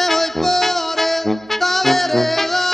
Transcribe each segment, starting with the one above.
me voy por esta vereda.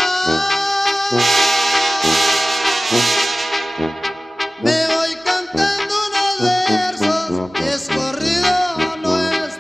Me voy cantando unos versos, es corrido,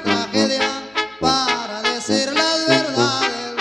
tragedia, para decir las verdades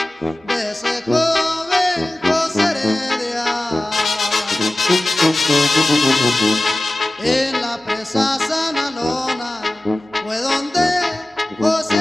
de ese joven José Heredia. En la presa Sanalona fue donde José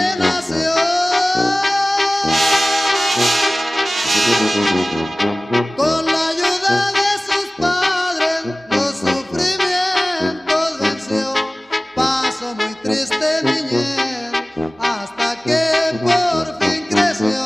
Con la ayuda de sus padres, los sufrimientos venció, pasó muy triste niñez, hasta que por fin creció.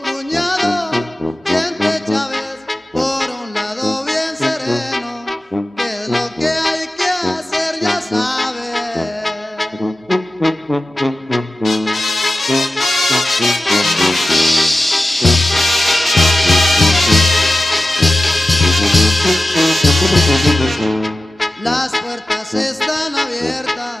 Las puertas están abiertas,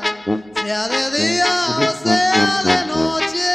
sea de día o sea de noche.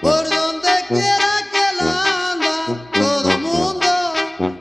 Por donde quiera que la anda, todo mundo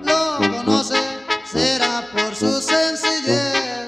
lo conoce. Será por su sencillez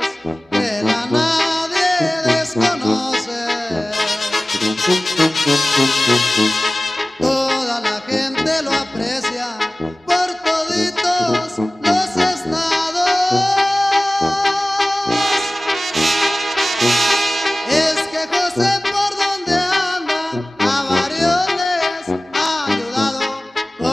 que la nadie desconoce.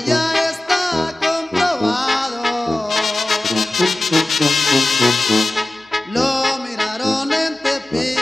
Ya está comprobado, lo miraron en Tepi,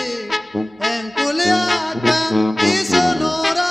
en Culeaca y Sonora.